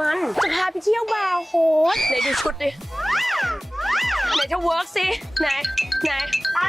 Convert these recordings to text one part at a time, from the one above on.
มัน จะพาไปเที่ยวบาร์โฮสไหนดูชุดดิไหนจะเวิร์กสิไหนไหนอะ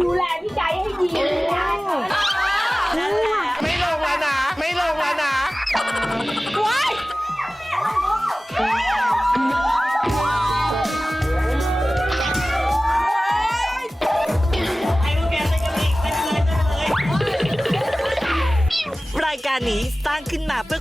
ดูแลพี่ไก่ให้ดีนะ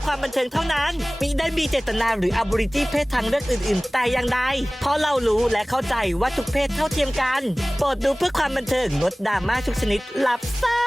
ความบันเทิงเท่านั้นมิได้มีเจตนาหรืออบริจีเพศทางเลือกอื่น ๆ แต่อย่างใดเพราะเรารู้และเข้าใจว่าทุกเพศเท่าเทียมกันโปรดดูเพื่อความบันเทิงงดดราม่าทุกชนิดหลับซ่า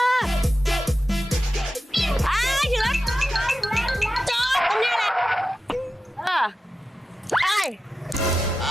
อ้าถึงแล้วจอดตรงเนี้ยแหละเออไอ้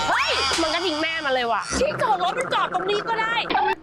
เฮ้ยมันก็ทิ้งแม่มาเลยว่ะที่จอดรถมันจอดตรงนี้ก็ได้แต่มัน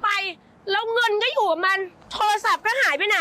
แล้วเงินก็อยู่กับมัน โทรศัพท์ก็หายไปไหน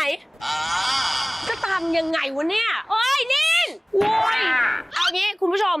จะทำยังไงวะเนี่ยเอ้ยนินโว้ยเอางี้คุณผู้ชม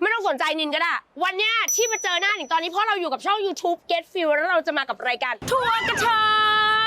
ไม่ต้องสนใจนินก็ได้ วันเนี้ยที่มาเจอหน้าหนิงตอนนี้เพราะเราอยู่กับช่อง YouTube Get Feel แล้วเราจะมากับรายการทัวร์กระเทย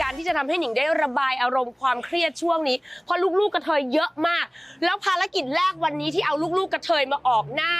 การที่จะทำให้หนิงได้ระบายอารมณ์ความเครียดช่วงนี้ เพราะลูกๆกระเทยเยอะมาก แล้วภารกิจแรกวันนี้ที่เอาลูกๆกระเทยมาออกหน้า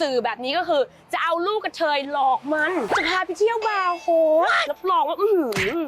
สื่อแบบนี้ก็คือ จะเอาลูกกระเทยหลอกมัน จะพาไปเที่ยวบาร์โฮสรับรองว่าอือหือ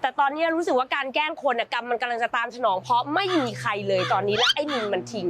แต่ตอนนี้รู้สึกว่าการแกล้งคนน่ะกรรมมันกำลังจะตามสนอง เพราะไม่มีใครเลยตอนนี้และไอ้นินมันทิ้ง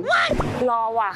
รอว่ะ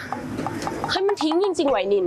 เฮ้ยมันทิ้งจริงๆไหวนิน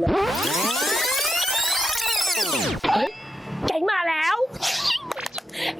เฮ้ยไก่มาแล้ว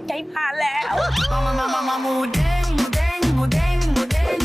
ไก่มาแล้ว Mama, mama, mama, mudeng, mudeng, mudeng, mudeng.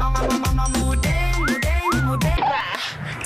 Mama, mama, mama, mudeng, mudeng, mudeng.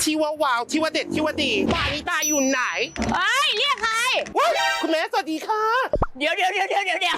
ที่ว่าว้าวที่ว่าเด็ดที่ว่าดีปานิตาอยู่ไหนเอ้ยเรียกใครว้ายคุณแม่สวัสดีค่ะ เดี๋ยวเดี๋ยวเดี๋ยวเดี๋ยวเดี๋ยว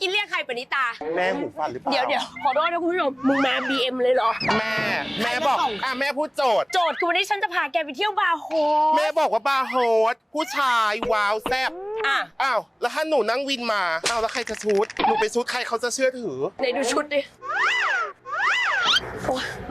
กินเรียกใครปณิตา แม่หูฟันหรือเปล่าเดี๋ยวเดี๋ยวขอโทษนะคุณผู้ชมมึงมา BM เลยเหรอ แม่ แม่บอกอะแม่พูดโจทย์ โจทย์คือวันนี้ฉันจะพาแกไปเที่ยวบาร์โฮสแม่บอกว่าบาร์โฮสผู้ชายว้าวแซ่บอะอ้าวแล้วถ้าหนูนั่งวินมาอ้าวแล้วใครจะชุดหนูไปชุดใครเขาจะเชื่อถือ ไหนดูชุดดิ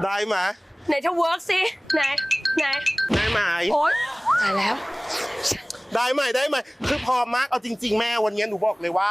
ได้ไหมไหนถ้าเวิร์กสิไหนไหนได้ไหมโอ๊ยตายแล้ว ได้ไหมได้ไหมคือพอมากเอาจริง ๆ แม่วันนี้หนูบอกเลยว่า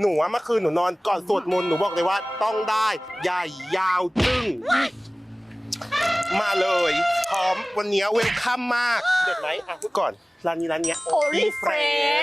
หนูอะเมื่อคืนหนูนอนก่อนสวดมนต์หนูบอกเลยว่าต้องได้ใหญ่ยาวจึ้งมาเลยพร้อมวันนี้เวลคัมมาก เด็ดไหมอะพูดก่อน ร้านนี้ร้านเนี้ยโอลิเฟร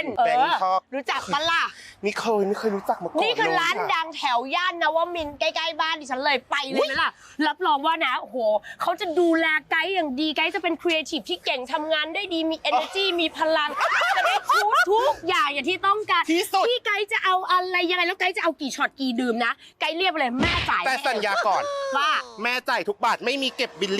นแบงคอกรู้จักปะล่ะ ไม่เคยไม่เคยรู้จักมาก่อนนี่คือเลยร้านค่ะดังแถวย่านนวมินทร์ใกล้ๆบ้านดิฉันเลยไปเลยไหมล่ะ รับรองว่านะโอ้โหเขาจะดูแลไกด์อย่างดีไกด์จะเป็นครีเอทีฟที่เก่งทำงานได้ดีมี energy มีพลังจะได้ชุดทุกอย่างอย่างที่ต้องการที่สุดที่ไกด์จะเอาอะไรยังไงแล้วไกด์จะเอากี่ช็อตกี่ดื่มนะ ไกด์เรียกไปเลยแม่จ่ายแต่สัญญาก่อน ว่าแม่จ่ายทุกบาทไม่มีเก็บบินเ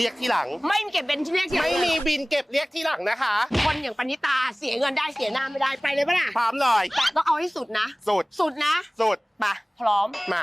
รียกที่หลัง ไม่มีเก็บเป็นที่เรียกที่ไม่มีบินเก็บเรียกที่หลังนะคะ คนอย่างปณิตาเสียเงินได้เสียหน้าไม่ได้ไปเลยปะน่ะพร้อมเลยแต่ต้องเอาให้สุดนะ สุดสุดนะสุดไปพร้อมมา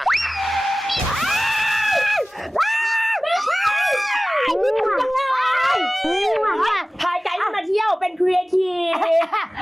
พาไกด์มาเที่ยวเป็นครีเอทีฟ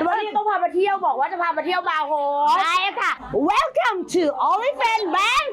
วันนี้ต้องพามาเที่ยวบอกว่าจะพามาเที่ยวบาร์โฮสได้ค่ะ Welcome to Oliphant Bank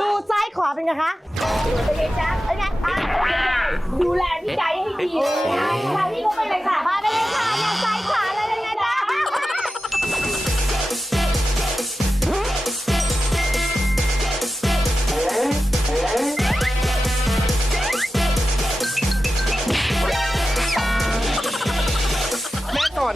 ดูซ้ายขวาเป็นไงคะ เป็นไงจ๊ะเป็นดูแลพี่ไกด์ให้ดีพาพี่เขาไป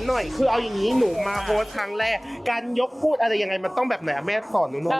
หน่อย คือเอาอย่างนี้หนูมาโฮสต์ครั้งแรก การยกพูดอะไรยังไงมันต้องแบบไหนอะแม่สอนหนูหน่อย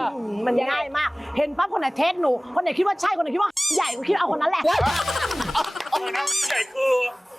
มันง่ายมาก เห็นปั๊บคนไหนเทสหนู คนไหนคิดว่าใช่ คนไหนคิดว่าใหญ่ก็คิดเอาคนนั้นแหละ เออนะใหญ่คือ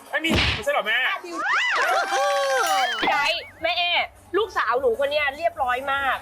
ไม่มีไม่ใช่เหรอแม่ ไกด์แม่เอลูกสาวหนูคนเนี้ยเรียบร้อยมาก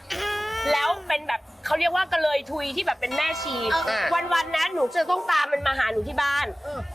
แล้วเป็นแบบเขาเรียกว่ากระเลยทุยที่แบบเป็นแม่ชีอ่าวันๆนะหนูจะต้องตามมันมาหาหนูที่บ้าน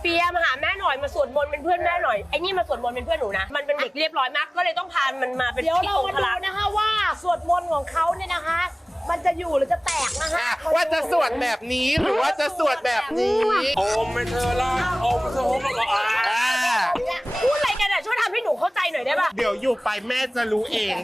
เปียมาหาแม่หน่อยมาสวดมนต์เป็นเพื่อนแม่หน่อยไอ้นี่มาสวดมนต์เป็นเพื่อนหนูนะมันเป็นเด็กเรียบร้อยมาก ก็เลยต้องพามันมาเป็นเดี๋ยวที่เราองมาค์พดูระนะคะว่าสวดมนต์ของเขาเนี่ยนะคะ มันจะอยู่หรือจะแตกนะคะ อะว่าจะสวดแบบนี้หรือว่าจะสวดแบบนี้ โอมไม่เธอละโอมไม่เธอโฮมแล้วก็อ่า วยทำให้หนูเข้าใจหน่อยได้ปะเดี๋ยวอยู่ไปแม่จะรู้เอง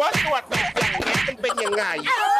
ว่าสวดแบบอย่างนี้มันเป็นยังไง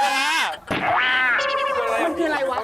อ่ามันคืออะไรวะ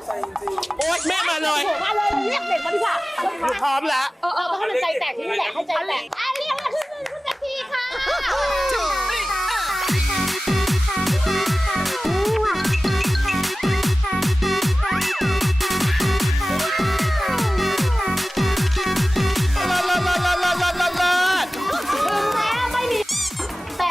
โอ๊ยแม่มาเลยมาเลยเรียกเด็กมาดีกว่าหนูพร้อมแล้ว เออเออต้องให้มันใจแตกที่นี่แหละให้ใจแตกอะเรียกมาขึ้นขึ้นขึ้นสักทีค่ะ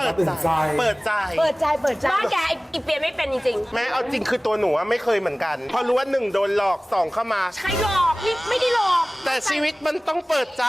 ม่เปิดใจ เปิดใจ เปิดใจเปิดใจบ้านแกไอ้อีเปียไม่เป็นจริงแม่เอาจริงคือตัวหนูอะไม่เคยเหมือนกัน พอรู้ว่าหนึ่งโดนหลอกสองเข้ามา ๆใช่หลอกนี่ไม่ได้หลอกแต่ชีวิตมันต้องเปิดใจ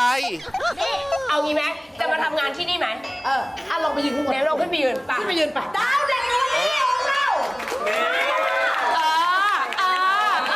นี่เอางี้ไหมจะมาทำงานที่นี่ไหมเอออะลองไปยืนข้างบน เดี๋ยวลงขึ้นไปยืนไปขึ้นไปยืนไปดาวเด็กคนนี้ของเราเออเออเออเอ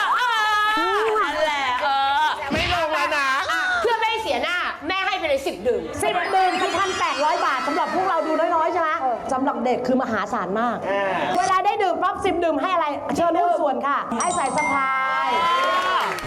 อเออนั่นแหละเออ ไม่ลงแล้วนะ เพื่อไม่ให้เสียหน้า แม่ให้ไปเลยสิบดื่มสิบดื่มคือพันแปดร้อยบาทสำหรับพวกเราดูน้อยๆใช่ไหมสำหรับเด็กคือมหาศาลมากเวลาได้ดื่มปั๊บสิบดื่มให้อะไร เชิญหุ้นส่วนค่ะ ให้ใส่สะพาย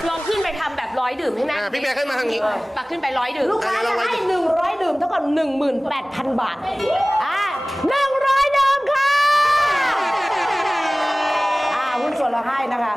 ลองขึ้นไปทำแบบร้อยดื่มให้แม่อะพี่เบียร์ขึ้นมาทางนี้ ปักขึ้นไปร้อยดื่มลูกค้าจะให้100ดื่มเท่ากับ18,000บาท อ่า100ดื่มค่ะ อ่าหุ้นส่วนเราให้นะคะ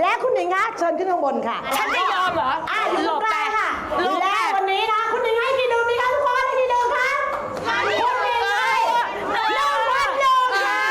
และคุณหนิงคะเชิญขึ้นข้างบนค่ะ ฉันจะยอมเหรออ่าอยู่ตรงกลางค่ะหลบและแม่วันนี้นะคุณหนิงให้กี่ดื่มดีคะทุกคนให้กี่ดื่มคะคุณหนิงให้หนึ่งพันดื่มค่ะ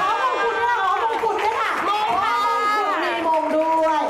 ขอมงกุฎด้วยขอมงกุฎด้วยค่ะมงค่ะมีมงด้วย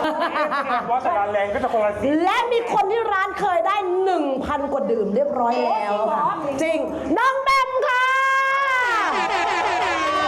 ว่าแต่การแรงก็จะคนละสี และมีคนที่ร้านเคยได้ 1,000 กว่าดื่มเรียบร้อยแล้วค่ะ จริง น้องแบมค่ะ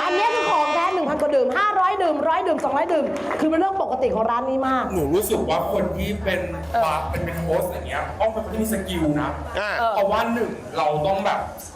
อันนี้คือของแท้1,000 กว่าดื่ม 500 ดื่ม100ดื่ม 200 ดื่ม คือเป็นเรื่องปกติของร้านนี้มาก หนูรู้สึกว่าคนที่เป็นบาร์เป็นเป็นโฮสต์อย่างเงี้ยต้องเป็นคนที่มีสกิลนะ อ่า เพราะว่าหนึ่งเราต้องแบบอะ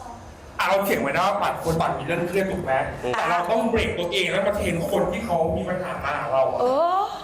เราเขียนไว้นะว่าปัดคนปัดมีเรื่องเครียดถูกไหมแต่เราต้องเบรกตัวเองแล้วมาเทรนคนที่เขามีปัญหามาหาเราอะ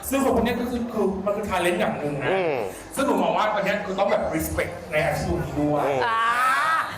ซึ่งคนพวกเนี้ยก็คือคือมันคือทาเลนต์อย่างหนึ่งนะ อืม ซึ่งหนูมองว่าตอนเนี้ยคือต้องแบบ respect ในอาชีพนี้ด้วยอ่า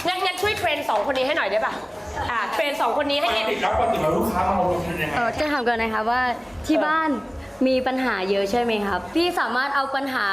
งั้นงั้นช่วยเทรนสองคนนี้ให้หน่อยได้ป่ะ อ่า เทรนสองคนนี้ให้ปกเอ็นติแล้วปกติเราลูกค้ามาเอาเราทำยังไง เออจะถามก่อนนะคะว่าที่บ้านมีปัญหาเยอะใช่ไหมครับ พี่สามารถเอาปัญหา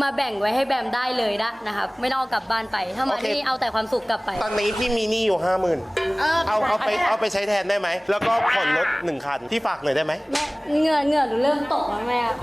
มาแบ่งไว้ให้แบมได้เลยนะนะครับ ไม่ต้องเอากลับบ้านไป ถ้ามาโอเค ที่นี่เอาแต่ความสุขกลับไป ตอนนี้พี่มีหนี้อยู่ห้าหมื่นเอาเอาไปเอาไปใช้แทนได้ไหม แล้วก็ผ่อนรถหนึ่งคันพี่ฝากหน่อยได้ไหม แม่เหงื่อเหงื่อหนูเริ่มตกแล้วแม่อะ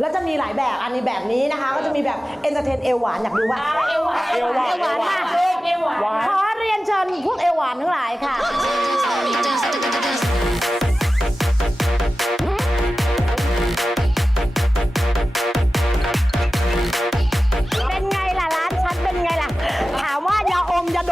แล้วจะมีหลายแบบอันนี้แบบนี้นะคะ ก็จะมีแบบเอนเตอร์เทนเอวหวานอยากดูว่าเอวหวานเอวหวานเอวหวานค่ะเอวหวานขอเรียนเชิญพวกเอวหวานทั้งหลายค่ะเป็น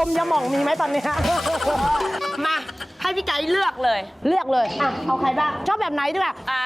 ดมยาหม่องมีไหมตอนเนี้ยมาให้พี่ไก่เลือกเลยเลือกเลยอะเอาใครบ้างชอบแบบไหนดีกว่าอ่า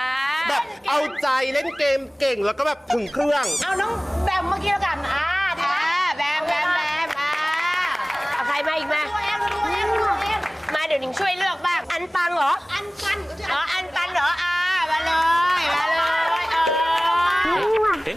แบบเอาใจเล่นเกมเก่งแล้วก็แบบถึงเครื่อง เอาน้องแบมเมื่อกี้แล้วกันอ่าดีอ่าไหมแบมแบมแบมอ่าเอาใครมาอีกมาตัวเองตัวเองตัวเองมาเดี๋ยวหนิงช่วยเลือกบ้าง อันปันเหรออันฟันอ๋ออันปันเหรออ่ามาเลยมาเลยเออ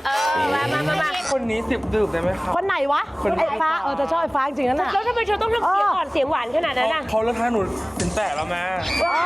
เออมามามามาคนนี้สิบดื่มได้ไหมครับ คนไหนวะไอ้ฟ้าเออเธอชอบไอ้ฟ้าจริงๆนั่นน่ะแล้วทำไมเธอต้องทำเสียงอ่อนเสียงหวานขนาดนั้นน่ะเขาเลิกให้หนูถึงแตะแล้วแม่ว้า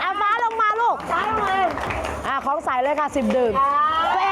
เอาฟ้าลงมาลูกฟ้าลงมาอ่าของใส่เลยค่ะสิบดื่มเฟ่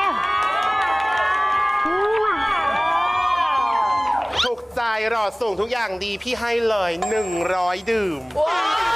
ถูกใจหลอดส่งทุกอย่างดีพี่ให้เลย 100 ดื่มเป็น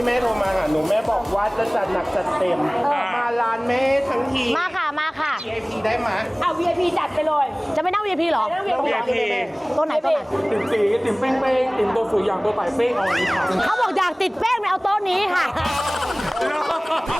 ที่แม่โทรมาหาหนูแม่บอกว่าจะจัดหนักจัดเต็มมาร้านแม่ทั้งที มาค่ะมาค่ะ VIP ได้ไหมเอา VIP จัดไปเลย จะไม่นั่ง VIP เหรอไม่นั่ง VIP ต้นไหนต้นไหนติ่มสีติ่มเป้งเป้งติ่มตัวสวยอย่างตัวไต่เป้งเอาอันนี้ค่ะเขาบอกอยากติดแป้งไม่เอาโต๊ะนี้ค่ะ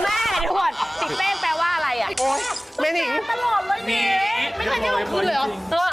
แม่เดี๋ยวก่อนติดแป้งแปลว่าอะไรอะโอ๊ยแม่หนิง ตลอดเลยหนิงไม่เคยเที่ยวกลางคืนเลยเหรอเออ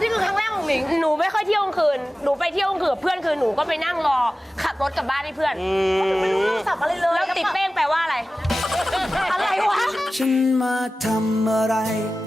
นี่คือครั้ง แรกของหนิง หนูไม่ค่อยเที่ยวกลางคืน หนูไปเที่ยวกลางคืนกับเพื่อนคือหนูก็ไปนั่งรอ ขับรถกลับบ้านให้เพื่อน ไม่รู้เรื่องสับอะไรเลยแล้วติดแป้งแปลว่าอะไร อะไรวะ ฉันมาทำอะไร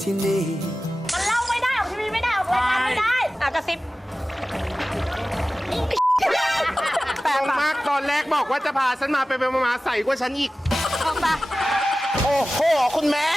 ที่นี่ มันเล่าไม่ได้ออกทีวีไม่ได้ออกรายการไม่ได้อะกระซิบ แปลกมากตอนแรกบอกว่าจะพาฉันมาไปไปมาๆใส่กว่าฉันอีกเอาไปโอ้โห คุณแม่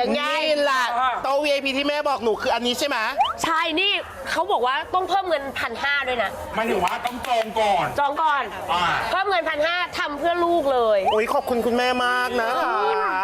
ยังไงนี่ล่ะโต๊ะ VIP ที่แม่บอกหนูคืออันนี้ใช่ไหมใช่นี่เขาบอกว่าต้องเพิ่มเงินพันห้าด้วยนะหมายถึงว่าต้องจองก่อน จองก่อนอ่า เพิ่มเงินพันห้าทำเพื่อลูกเลย โอ้ยขอบคุณคุณแม่มากนะ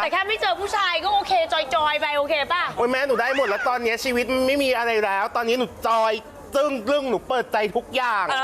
แต่แค่ไม่เจอผู้ชายก็โอเคจอยๆไปโอเคป่ะ โอ้ยแม่หนูได้หมดแล้วตอนนี้ชีวิตไม่มีอะไรแล้ว ตอนนี้หนูจอยจึ้งเรื่องหนูเปิดใจทุกอย่าง เอ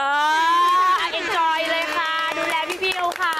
อเอ็นจอยเลยค่ะ ดูแลพี่พิวค่ะ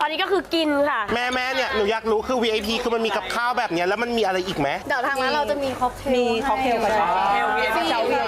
ตอ นนี้นี้ก็คือกินค่ะ แม่แม่เนี่ยหนูอยากรู้คือ VIP คือมันมีกับข้าวแบบเนี้ยแล้วมันมีอะไรอีกไหม เดี๋ยวทางนั้นเราจะมีค็อกเทลมีค็อกเทลกระเช้า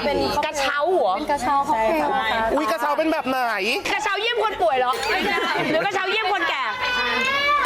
เป็นกระเช้าเหรอเป็นกระเช้าค็อกเทลนะคะอุ้ยกระเช้าเป็นแบบไหนกระเช้าเยี่ยมคนป่วยเหรอหรือกระเช้าเยี่ยมคนแก่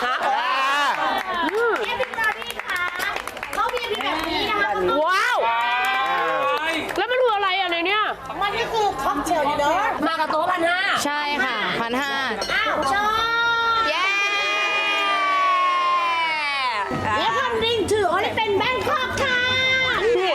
ฮะอ่าเขามีแบบนี้นะคะว้าว แล้วมันคืออะไรอะในเนี้ยมันก็คือค็อกเทลเด้อมากับโต๊ะพันห้า ใช่ค่ะพันห้า อ้าวชอบ เย้ และคำดิ่งถือว่าเป็นแบงคอกค่ะนี่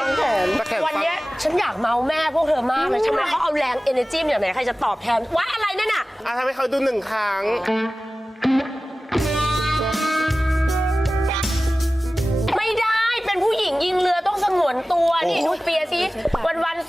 ตะแคงวันเนี้ยฉันอยากเมาแม่พวกเธอมากเลยทำไมเขาเอาแรง energy มาจากไหนใครจะตอบแทนว่าอะไรนั่นน่ะ อะทำให้เขาดูหนึ่งครั้งไ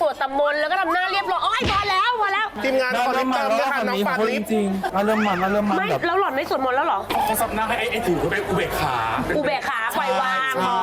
สวดตำมนต์แล้วก็ทำหน้าเรียบร้อยโอ้ยพอแล้วพอแล้ว ทีมงานขอลิปเติมด้วยค่ะน้องปาดลิปจริงๆมาเริ่มมันมาเริ่มมันไม่แบบแล้วหล่อนไม่สวดมนต์แล้วเหรอเขาสับหน้าให้ไอ้ไอ้ถือเขาเป็นอุเบกขาอุเบกขาปล่อยวางอ๋อ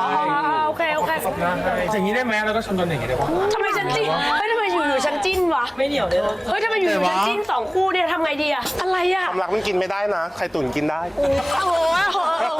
โอเคโอเคสับหน้าให้อย่างนี้ได้ไหมแล้วก็ชนโดนอย่างนี้ได้ปะทำไมฉันจิ้นเฮ้ยทำไม อยู่อยู่ๆฉันจิ้นวะไม่เหนียวเลยเฮ้ยทำไมอยู่อยู่ๆฉันจิ้นสองคู่เนี่ยทำไงดีอะอะไรอะความรักมันกินไม่ได้นะไข่ตุ๋นกินได้โอ้โห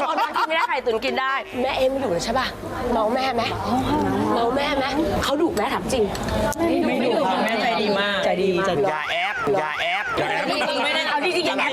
ความรักกินไม่ได้ไข่ตุ๋นกินได้ แม่เอ็มไม่ดุเลยใช่ป่ะเมาแม่ไหมเมาแม่ไหมเขาดุแม่ถามจริง ไม่ดุค่ะแม่ใจดีมากใจดีใจดีอย่าแอปอย่าแอปอย่าแอ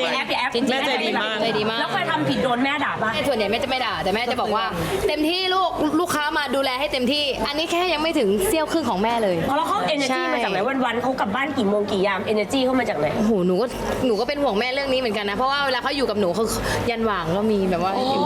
ปไม่ได้เอาจริงๆอย่าแอบอย่าแอบอย่าแอบแม่ใจดีมากใจดีมาก แล้วเคยทำผิดโดนแม่ด่าป่ะแม่ส่วนใหญ่แม่จะไม่ด่าแต่แม่จะบอกว่า เต็มที่ลูกลูกค้ามาดูแลให้เต็มที่ อันนี้แค่ยังไม่ถึงเสี้ยวครึ่งของแม่เลยแล้วเขาเอเนอร์ใช่จีมาจากไหนวันๆเขากลับบ้านกี่โมงกี่ยามเอเนอร์จีเขามาจากไหน โอ้โหหนูก็หนูก็เป็นห่วงแม่เรื่องนี้เหมือนกันนะเพราะว่าเวลาเขาอยู่กับหนูเขายันหว่างก็มีแบบว่าอยู่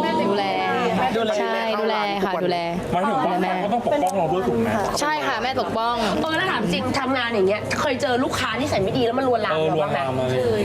ดูแลใช่ดูแลค่ะดูแลหมายถึงว่าดูแลแม่เขาต้องปกป้องเราด้วยถูกไหมใช่ค่ะแม่ปกป้องเออแล้วถามจริงทำงานอย่างเงี้ยเคยเจอลูกค้าที่ใส่ไม่ดีแล้วมันลวนลามเออเราลวนบ้างไหมลามมาเลย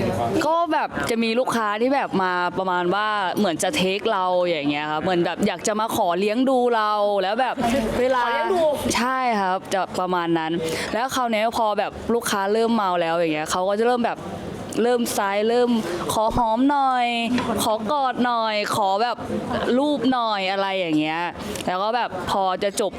ก็แบบจะมีลูกค้าที่แบบมาประมาณว่าเหมือนจะเทคเราอย่างเงี้ยครับเหมือนแบบอยากจะมาขอเลี้ยงดูเราแล้วแบบเวลาขอเลี้ยงดูใช่ครับจะประมาณนั้น แล้วคราวนี้พอแบบลูกค้าเริ่มเมาแล้วอย่างเงี้ยเขาก็จะเริ่มแบบ เริ่มซ้ายเริ่มขอหอมหน่อย ขอกอดหน่อย ขอแบบรูปหน่อยอะไรอย่างเงี้ยแล้วก็แบบพอจะจบ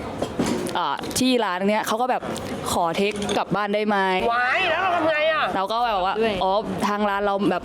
อ่าที่ร้านเนี้ยเขาก็แบบขอเทคกลับบ้านได้ไหม ไว้แล้วเราทำไงอะ เราก็แบบว่าด้วยอ๋อ ทางร้านเราแบบ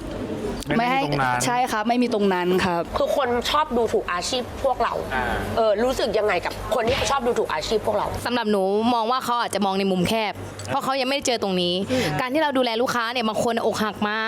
ไม่ไม่ได้ให้มีตรงนั้นใช่ครับ ไม่มีตรงนั้นครับ คือคนชอบดูถูกอาชีพพวกเราอ่าเออรู้สึกยังไงกับคนที่ชอบดูถูกอาชีพพวกเราสำหรับหนูมองว่าเขาอาจจะมองในมุมแคบ เพราะเขายังไม่ได้เจอตรงนี้ การที่เราดูแลลูกค้าเนี่ยบางคนอกหักมา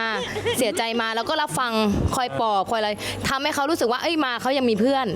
เสียใจมาแล้วก็รับฟังคอยปลอบคอยอะไรทำให้เขารู้สึกว่าเอ้ยมาเขายังมีเพื่อน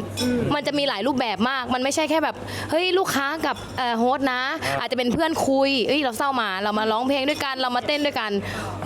มันจะมีหลายรูปแบบมาก มันไม่ใช่แค่แบบเฮ้ยลูกค้ากับเอ่อโฮสต์นะ อาจจะเป็นเพื่อนคุยเอ้ยเราเศร้ามาเรามาร้องเพลงด้วยกันเรามาเต้นด้วยกัน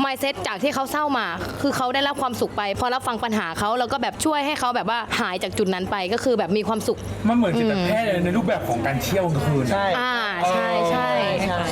มายเซ็ตจากที่เขาเศร้ามา คือเขาได้รับความสุขไป พอรับฟังปัญหาเขาแล้วก็แบบช่วยให้เขาแบบว่าหายจากจุดนั้นไปก็คือแบบมีความสุข มันเหมือนจิตแพทย์เลยในรูปแบบของการเที่ยวกลางคืนใช่อ่าใช่ใช่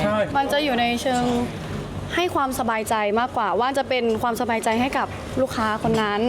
ใช่มันจะอยู่ในเชิง ให้ความสบายใจมากกว่าว่าจะเป็นความสบายใจให้กับลูกค้าคนนั้น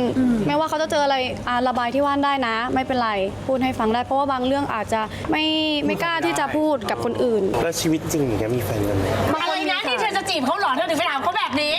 ไม่ว่าเขาจะเจออะไรอะระบายที่ว่านได้นะ ไม่เป็นไรพูดให้ฟังได้ เพราะว่าบางเรื่องอาจจะไม่ไม่กล้าที่จะพูดกับคนอื่นแล้วชีวิตจริงอย่างเงี้ยมีแฟนกันไหมอะไรนะนี่เธอจะจีบเขาเหรอเธอถึงไปถามเขาแบบนี้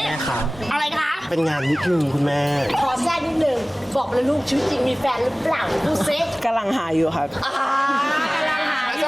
อะไรคะ เป็นงานนิดนึงคุณแม่ ขอแทรกนิดนึงบอกเลยลูกชีวิตจริงมีแฟนหรือเปล่าดูซิกำลังหาอยู่ครับ อ่ากำลังหาช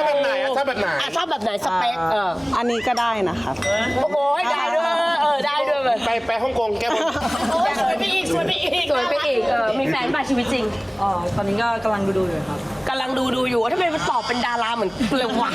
อบแบบไหนอะชอบแบบไหน อะชอบแบบไหนสเปคเอออันนี้ก็ได้นะครับ โอ้โหได้ด้วยเออได้ด้วยเลยไปไปฮ่องกงแก้บนโอ้ยสวยไปอีกสวยไปอีกสวยไปอีกเออมีแฟนป่ะชีวิตจริงอ๋อตอนนี้ก็กำลังดูดูอยู่ครับกำลังดูดูอยู่ทำไมมันตอบเป็นดาราเหมือนเลยวะ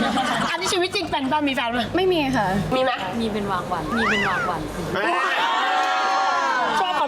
อันนี้ชีวิตจริงเป็นป่ะมีแฟนป่ะไม่มีค่ะ มีไหมมีเป็นวางวันมีเป็นวางวัน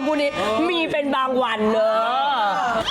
ชอบคำพูดนี้มีเป็นบางวันเนอะ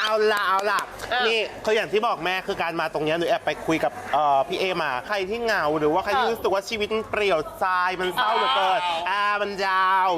เอาละเอาละนี่คืออย่างที่บอกแม่คือการมาตรงเนี้ยหนูแอบไปคุยกับเอ่อพี่เอมา ใครที่เหงาหรือว่าใครที่รู้สึกว่าชีวิตมันเปรี่ยวใจมันเศร้าเหลือเกินอ่ามันยาว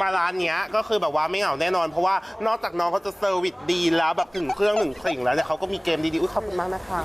มาร้านเนี้ยก็คือแบบว่าไม่เหงาแน่นอน เพราะว่านอกจากน้องเขาจะเซอร์วิสดีแล้วแบบถึงเครื่องหนึ่งสิ่งแล้วเนี่ยเขาก็มีเกมดีๆอุ้ยขอบคุณมากนะคะ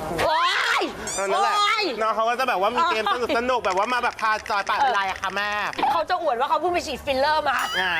โอ้ยนั่นแหละโอ๊ยน้องเขาก็จะแบบว่ามีเกมสนุกสนุกๆแบบว่ามาแบบพาจอยปะอะไรอะค่ะแม่เขาจะอวดว่าเขาเพิ่งไปฉีดฟิลเลอร์มา อ่า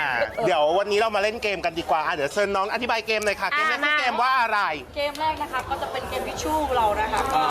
เดี๋ยววันนี้เรามาเล่นเกมกันดีกว่าอะเดี๋ยวเชิญน้องอธิบายเกมหน่อยค่ะเกมนี้คือเกมว่าอะไร เกมแรกนะครับก็จะเป็นเกมทิชชู่เรานะครับก็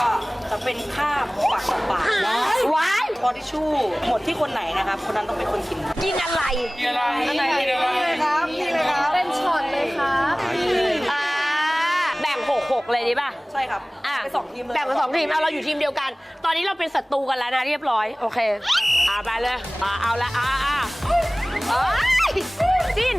จะเป็นข้ามปากต่อปากว้ายพอทิชชู่หมดที่คนไหนนะครับคนนั้นต้องเป็นคนกินกินอะไรมีอะไรมีอะไรครับนี่เลยครับ เลยดีป่ะใช่ครับอะไปสองทีมเลยแบ่งเป็นสองทีมเอาเราอยู่ทีมเดียวกัน ตอนนี้เราเป็นศัตรูกันแล้วนะเรียบร้อย โอเคอะไปเลยอะเอาละอ่าอ่าเอ้ยจิ้น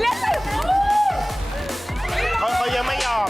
เล่น เขาเขายังไม่ยอม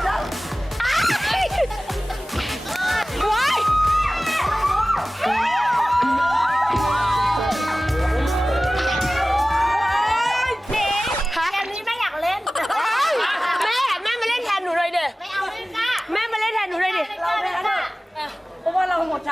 เ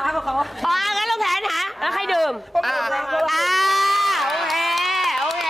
ช้ากว่าเขาอ๋องั้นเราแพ้นะแล้วใครดื่มอะอ่าโอเคโอเค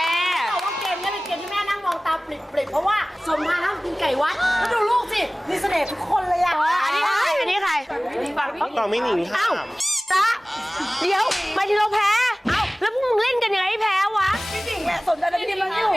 บอกว่าเกมเนี้เป็นเกมที่แม่นั่งมองตาปริบๆเพราะว่าสมมาแล้วกินไก่วัดแล้วดูลูกสิมีเสน่ห์ทุกคนเลยอะอ๋ออันนี้ใครอันนี้ใครฝั่งต่อไม่หนิงค่ะเอ้าตะเดี๋ยวหมายถึงเราแพ้ เอ้าแล้วพวกมึงเล่นกันยังไงให้แพ้วะพี่หญิงแม่สนใจในที่มันอยู่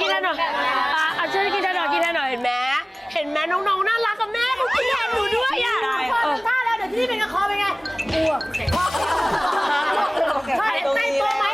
กินแล้วหน่อย ไหมน้องๆน่ารักกับแม่เขากินแทนหนูด้วยอะพอทำท่าแล้วเดี๋ยวที่นี่เป็นกระคอเป็นไงอ้วกใช่ใต้โต๊ะไหม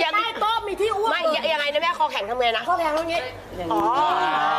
อย่างใต้โต๊ะมีที่อ้วกไม่ยังยังไงนะแม่คอแข็งทำไงนะ ข้อแข็งตรงนี้อ๋อ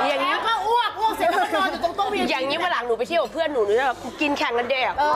อย่างนี้ แล้วก็อ้วกอ้วกเสร็จแล้วก็นอนอยู่ตรงโต๊ะอย่างนี้เวลาหนูไปเที่ยวกับเพื่อนหนูหนูจะแบบกินแข่งกันเด็กเออ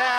อ่า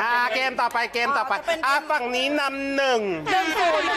อ่าเกมต่อไปเกมต่อไปอะฝั่งนี้นำหนึ่ง หนึ่งศูนย์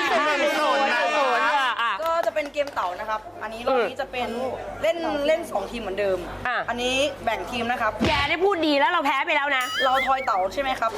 มเต่านะครับ อันนี้รอบนี้จะเป็นเล่นเล่น2ทีมเหมือนเดิมอะ อันนี้แบ่งทีมนะครับ แกได้พูดดีแล้วเราแพ้ไปแล้วนะ เราทอยเต่าใช่ไหมครับ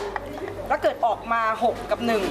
ถ้าเกิดออกมา 6 กับอืม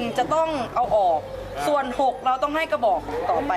1 1จะต้องเอาออก ส่วน 6 เราต้องให้กระบอกต่อไป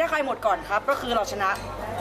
ถ้าใครหมดก่อนครับ ก็คือเราชนะ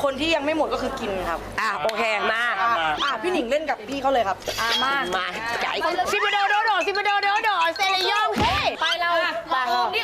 คนที่ยังไม่หมดก็คือกินครับอะโอเคมาอะอะพี่หนิงเล่นกับพี่เขาเลยครับ อะมามาไก่ซิบโดโดโดซิบโดโดโดเซเลยองเฮ้ไปเราไป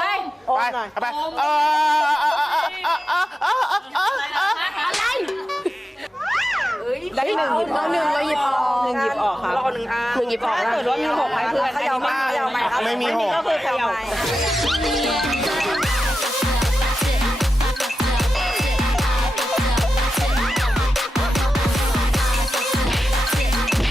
ไป ไปไปเออเออเออเออเออเออเออเอออะไรได้หนึ่งหยิบออกหนึ่งเราหยิบออกหนึ่งหยิบออกครับเราหนึ่งอะหนึ่งหยิบออกถ้าเกิดว่ามีหกให้เพื่อนเขย่ามาเขย่ามาครับไม่มีหกก็คือเขย่า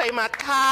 ซมัสค่ะ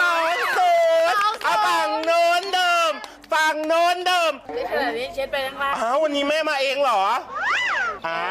สองศูนย์เอาฝั่งโน้นเดิม ฝั่งโน้นเดิมขนาดนี้เช็ดไปทั้งล่างอ้าววันนี้แม่มาเองเหรอ อ่า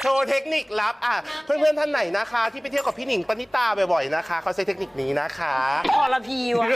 โชว์เทคนิคลับ อะ เพื่อนๆท่านไหนนะคะ ที่ไปเที่ยวกับพี่หนิงปณิตาบ่อยๆนะคะ เขาใช้เทคนิคนี้นะคะ พอละพีวะ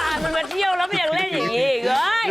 ตามมันมาเที่ยวแล้วมันยังเล่นอย่างนี้อีกเอ้ย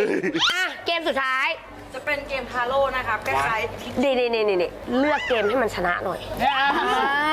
อะ เกมสุดท้าย จะเป็นเกมทาโร่นะครับคล้ายๆนี่นี่นี่นี่เลือกเกมให้มันชนะหน่อย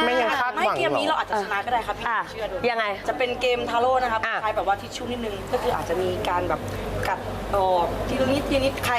ไม่ยังคาดไม่หวังเกมหรนี้อเราอาจจะชนะก็ได้ครับพี่อะเชื่อดูยังไงจะเป็นเกมทาโร่นะครับอะคล้ายแบบว่าทิชชู่นิดนึงก็คืออาจจะมีการแบบกัดออกทีละนิดทีละนิดใคร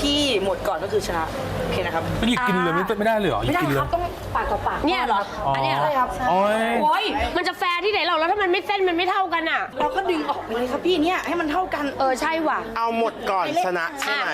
ที่หมดก่อนก็คือชนะโอเคนะครับ ไม่หยิบกินเลยไม่ไม่ได้เลยเหรอหยิไม่บได้กินเลคยรับต้อง ปากต่อปากเนี่ยเหรอ อันนี้ใช่ครับโอ้ย โอ้ยมันจะแฟร์ที่ไหนเราแล้วถ้ามันไม่เส้นมันไม่เท่ากันอะ เราก็ดึงออกไปเลยครับพี่เนี่ยให้มันเท่ากันเออใช่ว่ะเอาหมดก่อนชนะใช่ไหม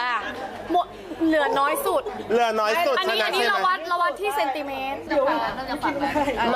อะ หมดเหลือน้อยสุด เหลือน้อยสุดอันชนี้นะอันนี้ใช่ไหเรามวัดเราวัดที่เซนติเมตรเดี๋ยว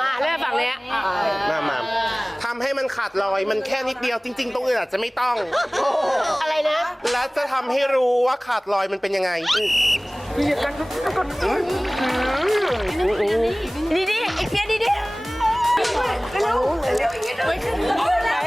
มาเริ่มฝั่งเนี้ยมามาทำให้มันขาดรอยมันแค่นิดเดียวจริง ๆ ตรงอื่นอาจจะไม่ต้อง อะไรนะ และจะทำให้รู้ว่าขาดรอยมันเป็นยังไงดี เร็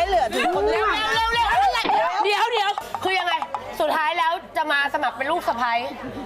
วเร็วเร็วเร็วเร็วเดี๋ยวเดี๋ยวคือยังไง สุดท้ายแล้วจะมาสมัครเป็นลูกสะใภ้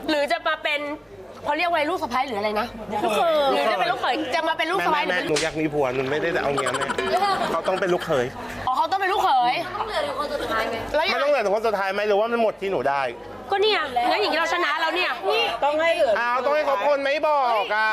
หรือจะมาเป็นเขาเรียกว่าอะไรลูกสะใภ้หรืออะไรนะลูกเขยหรือจะเป็นลูกเขยจะมาเป็นลูกสะใภ้แม่หรือแม่หนูอยากมีผัวหนูไม่ได้จะเอาเมียแม่เขาต้องเป็นลูกเขยอ๋อเขาต้องเป็นลูกเขยแล้วยัมันงต้องเหลือถึงคนสุดท้ายไหมหรือว่ามันหมดที่หนูได้ก็เนี่ยแล้วอย่างนี้เราชนะแล้วเนี่ยต้องให้เหลืออ้าวต้องให้เขาคนไม่บอกอะ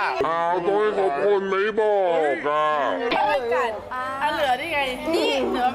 นี่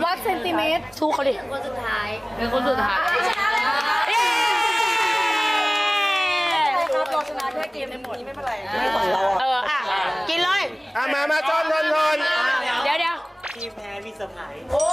วัดเซนติเมตรสู้เขาดิ คนสุดท้ายเป็นคนสุดท้ายเย้ครับเราชนะแค่เกมในหมดนี้ไม่เป็นไรไม่ของเราเอออะกินเลยอะมามาจอนทนทนเดี๋ยวเดี๋ยวทีมแพ้มีเซอร์ไพรส์โอ้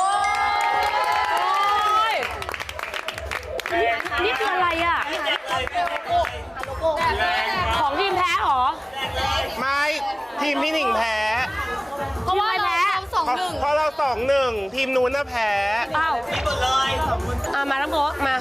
ยนี่คืออะไรอะของทีมแพ้เหรอไม่ทีมพี่หนิงแพ้เพ หนึ่งเพราะเราสองหนึ่งทีมนู้นน่ะแพ้อ้าวอะมาน้ำโพมา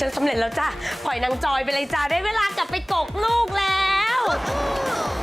ฉันสำเร็จแล้วจ้ะปล่อยนางจอยไปเลยจ้าได้เวลากลับไปกกลูกแล้ว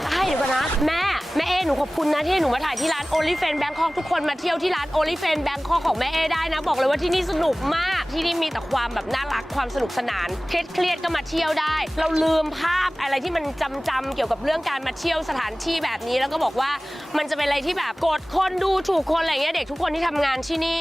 ใช่เดี๋ยวก่อนนะ แม่ แม่เอหนูขอบคุณนะที่ให้หนูมาถ่ายที่ร้าน o l y f a n Bangkok ทุกคนมาเที่ยวที่ร้าน o l y f a n Bangkok ของแม่เอได้นะ บอกเลยว่าที่นี่สนุกมากที่นี่มีแต่ความแบบน่ารักความสนุกสนานเครียดเครียดก็มาเที่ยวได้ เราลืมภาพอะไรที่มันจำจำเกี่ยวกับเรื่องการมาเที่ยวสถานที่แบบนี้แล้วก็บอกว่ามันจะเป็นอะไรที่แบบกดคนดูถูกคนอะไรเงี้ยเด็กทุกคนที่ทำงานที่นี่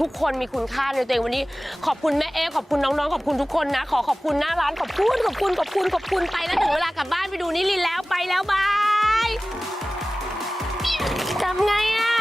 ทุกคนมีคุณค่าในตัวเองวันนี้ ขอบคุณแม่เอขอบคุณน้องๆ ขอบคุณทุกคนนะ ขอขอบคุณหน้าร้านขอบคุณขอบคุณขอบคุณขอบคุณไปแล้วถึงเวลากลับบ้านไปดูนิลินแล้วไปแล้วบายทำไงอะ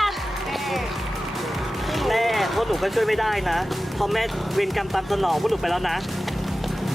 แม่พวกหนูก็ช่วยไม่ได้นะเพราะแม่เวรกรรมตามสนองพวกหนูไปแล้วนะ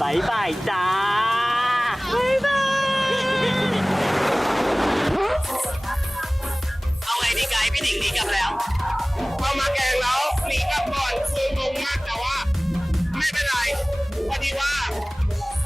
บายบายจ้าบายบายเอาไงดีไกด์พี่หนิงหนีกลับแล้วเข้ามาแกงแล้วห นีกลับก่อนคืองงมากแต่ว่า ไม่เป็นไรพอดีว่า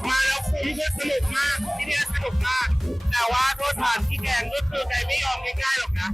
มาแล้วคุ้มคือสนุกมากที่นี่สนุกมาก แต่ว่าโทษฐานที่แกงก็คือไกไม่ยอมง่ายๆหรอกนะ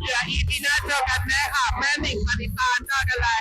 เหลืออีพีหน้าเจอกันแน่ค่ะแม่หนิงปฏิตานเจอกันเลย